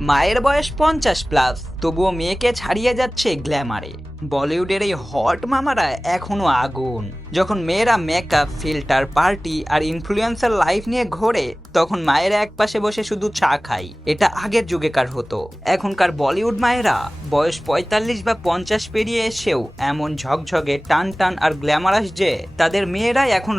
মায়ের বয়স পঞ্চাশ প্লাস তবুও মেয়েকে ছাড়িয়ে যাচ্ছে গ্ল্যামারে বলিউডের এই হট মামারা এখনও আগুন। যখন মেয়েরা মেকআপ ফিল্টার পার্টি আর ইনফ্লুয়েন্সার লাইফ নিয়ে ঘোরে, তখন মায়েরা এক পাশে বসে শুধু চা খায়। এটা আগের যুগেকার হতো। এখনকার বলিউড মায়েরা বয়স পঁয়তাল্লিশ বা পঞ্চাশ পেরিয়ে এসেও এমন ঝকঝকে, টান টান আর গ্ল্যামারাস যে, তাদের মেয়েরাই এখন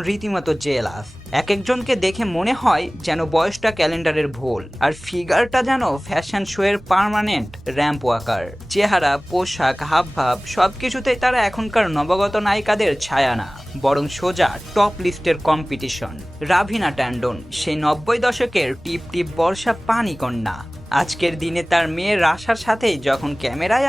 রীতিমতো জেলাস এক একজনকে দেখে মনে হয় যেন বয়সটা ক্যালেন্ডারের ভুল, আর ফিগারটা যেন ফ্যাশন শো এর পার্মানেন্ট র্যাম্প ওয়াকার চেহারা, পোশাক, হাবভাব সবকিছুতেই তারা এখনকার নবগত নায়িকাদের ছায়া না, বরং সোজা টপ লিস্টের কম্পিটিশন। রাভিনা ট্যান্ডন সেই নব্বই দশকের টিপ টিপ বর্ষা পানি কন্যা আজকের দিনে তার মেয়ের আসার সাথেই যখন ক্যামেরায়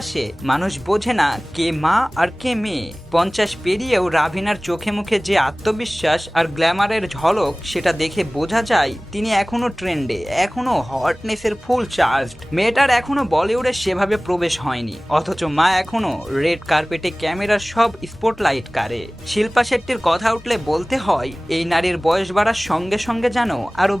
আসে, মানুষ বোঝে না কে মা আর কে মেয়ে। পঞ্চাশ পেরিয়েও রাভিনার চোখে মুখে যে আত্মবিশ্বাস আর গ্ল্যামারের ঝলক সেটা দেখে বোঝা যায়, তিনি এখনও ট্রেন্ডে, এখনও হটনেসের ফুল চার্জড। মেয়েটার এখনও বলিউডে সেভাবে প্রবেশ হয়নি, অথচ মা এখনও রেড কার্পেটে ক্যামেরার সব স্পটলাইট কারে শিল্পা শেট্টির কথা উঠলে বলতে হয়, এই নারীর বয়স বাড়ার সঙ্গে সঙ্গে যেন আরও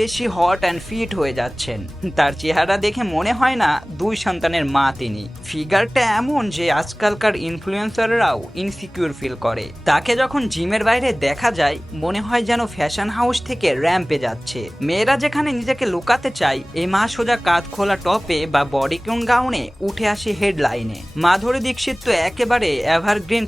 বেশি হট অ্যান্ড ফিট হয়ে যাচ্ছেন। তার চেহারা দেখে মনে হয় না দুই সন্তানের মা তিনি। ফিগারটা এমন যে আজকালকার ইনফ্লুয়েন্সাররাও ইনসিকিউর ফিল করে। তাকে যখন জিমের বাইরে দেখা যায়, মনে হয় যেন ফ্যাশন হাউস থেকে র্যাম্পে যাচ্ছে। মেয়েরা যেখানে নিজেকে লুকাতে চায় এই মা সোজা কাঁধ খোলা টপে বা বডিকিউন গাউনে উঠে আসে হেডলাইনে মাধুরী দীক্ষিত তো একেবারে এভারগ্রিন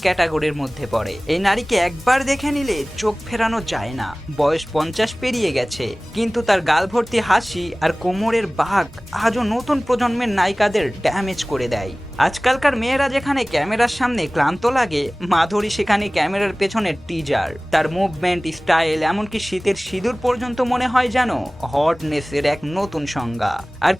ক্যাটাগরির মধ্যে পড়ে। এই নারীকে একবার দেখে নিলে চোখ ফেরানো যায় না। বয়স পঞ্চাশ পেরিয়ে গেছে, কিন্তু তার গাল ভর্তি হাসি আর কোমরের বাঘ আজও নতুন প্রজন্মের নায়িকাদের ড্যামেজ করে দেয়। আজকালকার মেয়েরা যেখানে ক্যামেরার সামনে ক্লান্ত লাগে, মাধুরী সেখানে ক্যামেরার পেছনে টিজার তার মুভমেন্ট স্টাইল এমনকি শীতের সিঁদুর পর্যন্ত মনে হয় যেন হটনেসের এক নতুন সংজ্ঞা। আর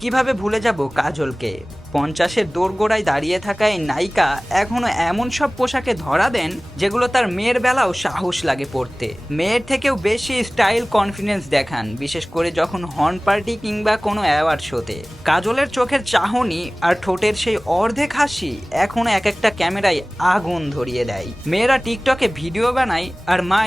কীভাবে ভুলে যাব কাজলকে? পঞ্চাশের দোরগোড়ায় দাঁড়িয়ে থাকা এই নায়িকা এখনও এমন সব পোশাকে ধরা দেন যেগুলো তার মেয়ের বেলাও সাহস লাগে পড়তে মেয়ের থেকেও বেশি স্টাইল কনফিডেন্স দেখান, বিশেষ করে যখন হর্ন পার্টি কিংবা কোনো অ্যাওয়ার্ড শোতে কাজলের চোখের চাহনি আর ঠোঁটের সেই অর্ধেক হাসি এখনও এক একটা ক্যামেরায় আগুন ধরিয়ে দেয়। মেয়েরা টিকটকে ভিডিও বানায় আর মা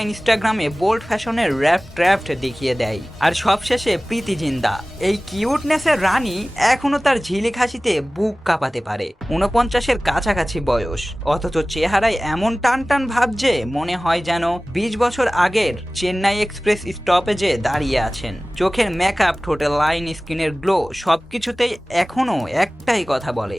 ইনস্টাগ্রামে বোল্ড ফ্যাশনের র্যাপ ট্র্যাফট দেখিয়ে দেয়। আর সবশেষে প্রীতি জিন্দা। এই কিউটনেসের রানী এখনও তার ঝিলিক হাসিতে বুক কাঁপাতে পারে। উনপঞ্চাশের কাছাকাছি বয়স। অথচ চেহারায় এমন টান টান ভাব যে মনে হয় যেন বিশ বছর আগের চেন্নাই এক্সপ্রেস স্টপেজে দাঁড়িয়ে আছেন। চোখের মেকআপ ঠোঁটের লাইন স্কিনের গ্লো সবকিছুতেই এখনও একটাই কথা বলে,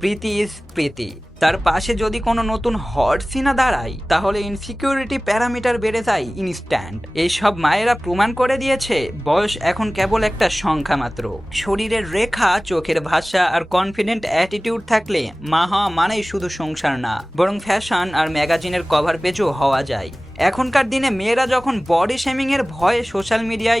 প্রীতি ইজ প্রীতি। তার পাশে যদি কোনো নতুন হট সিনা দাঁড়ায়, তাহলে ইনসিকিউরিটি প্যারামিটার বেড়ে যায় ইনস্ট্যান্ট এইসব মায়েরা প্রমাণ করে দিয়েছে, বয়স এখন কেবল একটা সংখ্যা মাত্র। শরীরের রেখা, চোখের ভাষা আর কনফিডেন্ট অ্যাটিটিউড থাকলে মা হওয়া মানেই শুধু সংসার না, বরং ফ্যাশন আর ম্যাগাজিনের কভার পেজও হওয়া যায়। এখনকার দিনে মেয়েরা যখন বডি শেমিংয়ের ভয়ে সোশ্যাল মিডিয়ায়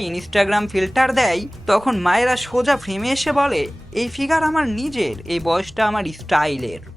ইনস্টাগ্রাম ফিল্টার দেয়, তখন মায়েরা সোজা ফ্রেমে এসে বলে, এই ফিগার আমার নিজের, এই বয়সটা আমার স্টাইলের